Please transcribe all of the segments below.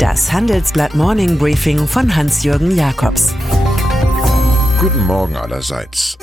Das Handelsblatt Morning Briefing von Hans-Jürgen Jakobs. Guten Morgen allerseits.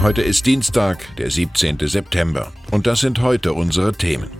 Heute ist Dienstag, der 17. September. Und das sind heute unsere Themen.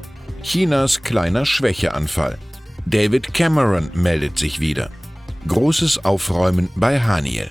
Chinas kleiner Schwächeanfall. David Cameron meldet sich wieder. Großes Aufräumen bei Haniel.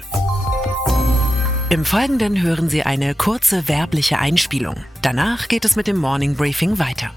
Im Folgenden hören Sie eine kurze werbliche Einspielung. Danach geht es mit dem Morning Briefing weiter.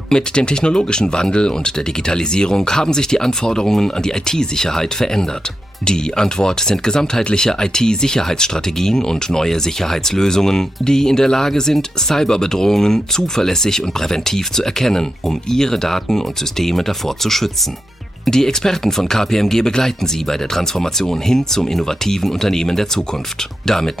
Mit dem technologischen Wandel und der Digitalisierung haben sich die Anforderungen an die IT-Sicherheit verändert. Die Antwort sind gesamtheitliche IT-Sicherheitsstrategien und neue Sicherheitslösungen, die in der Lage sind, Cyberbedrohungen zuverlässig und präventiv zu erkennen, um ihre Daten und Systeme davor zu schützen. Die Experten von KPMG begleiten Sie bei der Transformation hin zum innovativen Unternehmen der Zukunft. Damit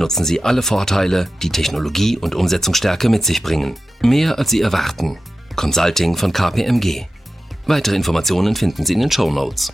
nutzen Sie alle Vorteile, die Technologie und Umsetzungsstärke mit sich bringen. Mehr als Sie erwarten. Consulting von KPMG. Weitere Informationen finden Sie in den Show Notes.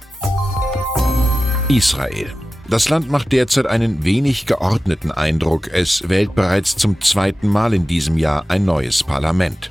Israel. Das Land macht derzeit einen wenig geordneten Eindruck. Es wählt bereits zum zweiten Mal in diesem Jahr ein neues Parlament.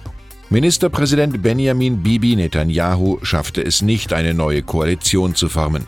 Ministerpräsident Benjamin Bibi Netanyahu schaffte es nicht, eine neue Koalition zu formen.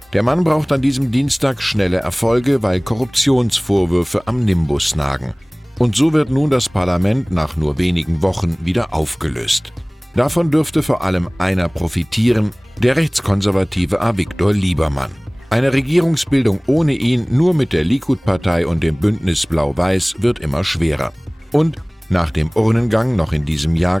Der Mann braucht an diesem Dienstag schnelle Erfolge, weil Korruptionsvorwürfe am Nimbus nagen. Und so wird nun das Parlament nach nur wenigen Wochen wieder aufgelöst. Davon dürfte vor allem einer profitieren, der rechtskonservative Avigdor Liebermann. Eine Regierungsbildung ohne ihn, nur mit der Likud-Partei und dem Bündnis Blau-Weiß, wird immer schwerer. Und nach dem Urnengang noch in diesem Jahr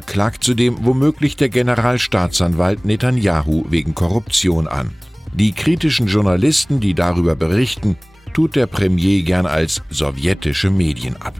klagt zudem womöglich der Generalstaatsanwalt Netanyahu wegen Korruption an. Die kritischen Journalisten, die darüber berichten, tut der Premier gern als sowjetische Medien ab.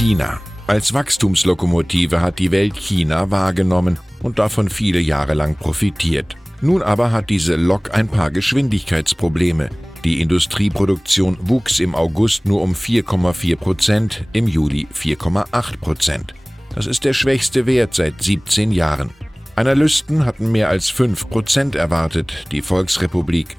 China. Als Wachstumslokomotive hat die Welt China wahrgenommen und davon viele Jahre lang profitiert. Nun aber hat diese Lok ein paar Geschwindigkeitsprobleme. Die Industrieproduktion wuchs im August nur um 4,4 Prozent, im Juli 4,8 Prozent. Das ist der schwächste Wert seit 17 Jahren. Analysten hatten mehr als 5 Prozent erwartet. Die Volksrepublik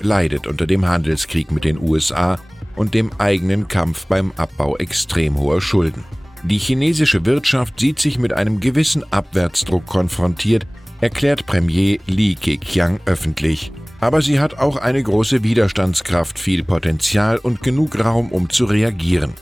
leidet unter dem Handelskrieg mit den USA und dem eigenen Kampf beim Abbau extrem hoher Schulden. Die chinesische Wirtschaft sieht sich mit einem gewissen Abwärtsdruck konfrontiert, erklärt Premier Li Keqiang öffentlich. Aber sie hat auch eine große Widerstandskraft, viel Potenzial und genug Raum, um zu reagieren.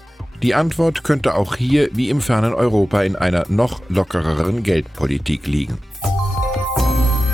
Die Antwort könnte auch hier wie im fernen Europa in einer noch lockereren Geldpolitik liegen.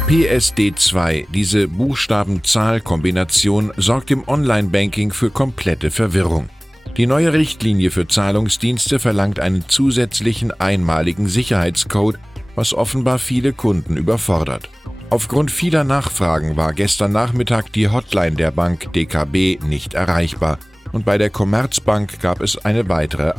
PSD2, diese Buchstaben-Zahl-Kombination, sorgt im Online-Banking für komplette Verwirrung. Die neue Richtlinie für Zahlungsdienste verlangt einen zusätzlichen einmaligen Sicherheitscode, was offenbar viele Kunden überfordert. Aufgrund vieler Nachfragen war gestern Nachmittag die Hotline der Bank DKB nicht erreichbar und bei der Commerzbank gab es eine weitere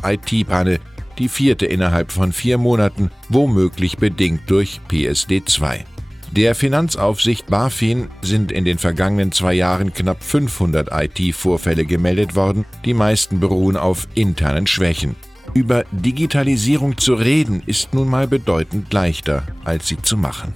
IT-Panne, die vierte innerhalb von vier Monaten, womöglich bedingt durch PSD2. Der Finanzaufsicht BaFin sind in den vergangenen zwei Jahren knapp 500 IT-Vorfälle gemeldet worden, die meisten beruhen auf internen Schwächen. Über Digitalisierung zu reden ist nun mal bedeutend leichter, als sie zu machen.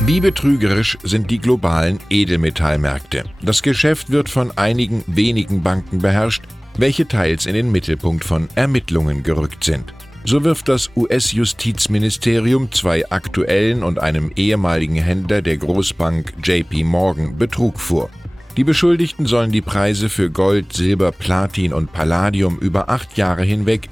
Wie betrügerisch sind die globalen Edelmetallmärkte. Das Geschäft wird von einigen wenigen Banken beherrscht, welche teils in den Mittelpunkt von Ermittlungen gerückt sind. So wirft das US-Justizministerium zwei aktuellen und einem ehemaligen Händler der Großbank JP Morgan Betrug vor. Die Beschuldigten sollen die Preise für Gold, Silber, Platin und Palladium über acht Jahre hinweg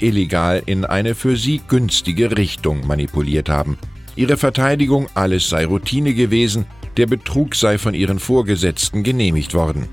illegal in eine für sie günstige Richtung manipuliert haben. Ihre Verteidigung, alles sei Routine gewesen, der Betrug sei von ihren Vorgesetzten genehmigt worden.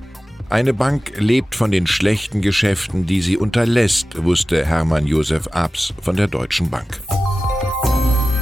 Eine Bank lebt von den schlechten Geschäften, die sie unterlässt, wusste Hermann Josef Abs von der Deutschen Bank.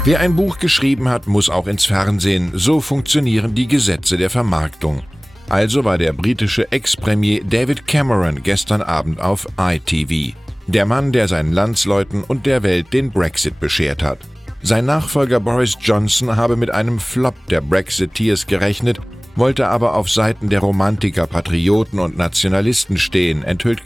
Wer ein Buch geschrieben hat, muss auch ins Fernsehen. So funktionieren die Gesetze der Vermarktung. Also war der britische Ex-Premier David Cameron gestern Abend auf ITV. Der Mann, der seinen Landsleuten und der Welt den Brexit beschert hat. Sein Nachfolger Boris Johnson habe mit einem Flop der Brexiteers gerechnet wollte aber auf Seiten der Romantiker, Patrioten und Nationalisten stehen, enthüllt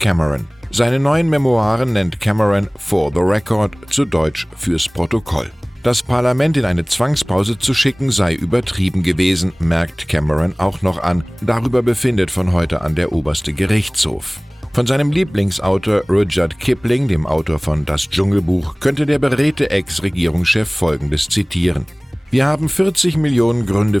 Cameron. Seine neuen Memoiren nennt Cameron For the Record, zu Deutsch fürs Protokoll. Das Parlament in eine Zwangspause zu schicken sei übertrieben gewesen, merkt Cameron auch noch an. Darüber befindet von heute an der oberste Gerichtshof. Von seinem Lieblingsautor Rudyard Kipling, dem Autor von Das Dschungelbuch, könnte der beredte Ex-Regierungschef Folgendes zitieren. Wir haben 40 Millionen Gründe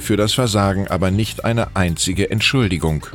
für das Versagen, aber nicht eine einzige Entschuldigung.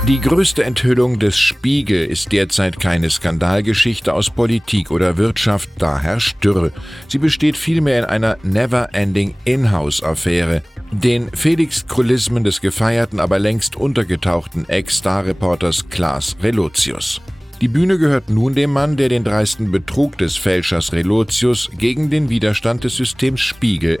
Die größte Enthüllung des Spiegel ist derzeit keine Skandalgeschichte aus Politik oder Wirtschaft, da herrscht Dürre. Sie besteht vielmehr in einer never-ending In-house-Affäre, den Felix-Krullismen des gefeierten, aber längst untergetauchten Ex-Star-Reporters Klaas Relotius. Die Bühne gehört nun dem Mann, der den dreisten Betrug des Fälschers Relotius gegen den Widerstand des Systems Spiegel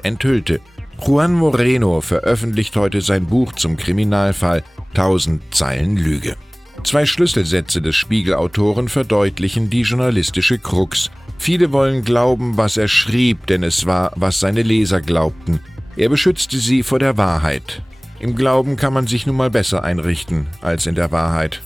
enthüllte. Juan Moreno veröffentlicht heute sein Buch zum Kriminalfall Tausend Zeilen Lüge. Zwei Schlüsselsätze des Spiegelautoren verdeutlichen die journalistische Krux. Viele wollen glauben, was er schrieb, denn es war, was seine Leser glaubten. Er beschützte sie vor der Wahrheit. Im Glauben kann man sich nun mal besser einrichten als in der Wahrheit.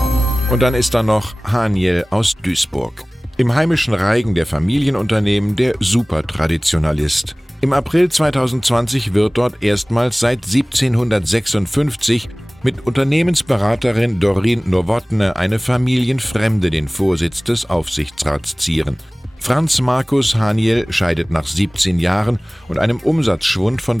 Und dann ist da noch Haniel aus Duisburg. Im heimischen Reigen der Familienunternehmen der Supertraditionalist. Im April 2020 wird dort erstmals seit 1756 mit Unternehmensberaterin Dorin Nowotne eine Familienfremde den Vorsitz des Aufsichtsrats zieren. Franz Markus Haniel scheidet nach 17 Jahren und einem Umsatzschwund von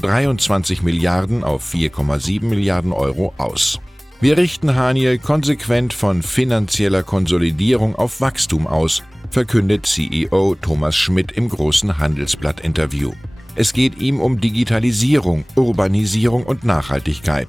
23 Milliarden auf 4,7 Milliarden Euro aus. Wir richten Haniel konsequent von finanzieller Konsolidierung auf Wachstum aus, verkündet CEO Thomas Schmidt im großen Handelsblatt-Interview. Es geht ihm um Digitalisierung, Urbanisierung und Nachhaltigkeit.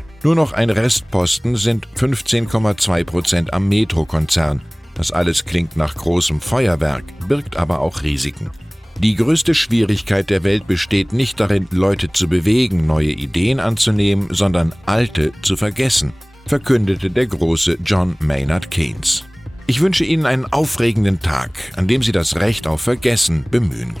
Nur noch ein Restposten sind 15,2 Prozent am Metro-Konzern. Das alles klingt nach großem Feuerwerk, birgt aber auch Risiken. Die größte Schwierigkeit der Welt besteht nicht darin, Leute zu bewegen, neue Ideen anzunehmen, sondern alte zu vergessen, verkündete der große John Maynard Keynes. Ich wünsche Ihnen einen aufregenden Tag, an dem Sie das Recht auf Vergessen bemühen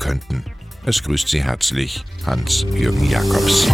könnten. Es grüßt Sie herzlich Hans-Jürgen Jakobs.